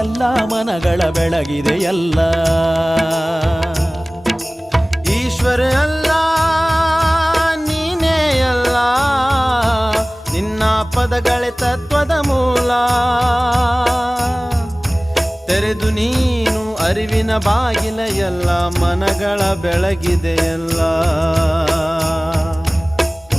ಎಲ್ಲ ಮನಗಳ ಬೆಳಗಿದೆ ಎಲ್ಲ ಈಶ್ವರ ಅಲ್ಲ ನೀನೇ ಅಲ್ಲ ನಿನ್ನ ಪದಗಳೇ ತತ್ವದ ಮೂಲ. ತೆರೆದು ನೀನು ಅರಿವಿನ ಬಾಗಿಲ ಎಲ್ಲ ಮನಗಳ ಬೆಳಗಿದೆ ಎಲ್ಲ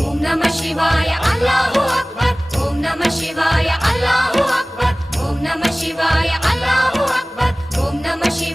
ಓಂ ನಮ ಶಿವಾಯ ಅಲ್ಲಾಹು शिवाय अल्लाहु अकबर। ॐ नमः नम शि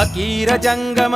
अलाहीर जङ्गम